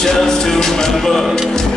just to remember.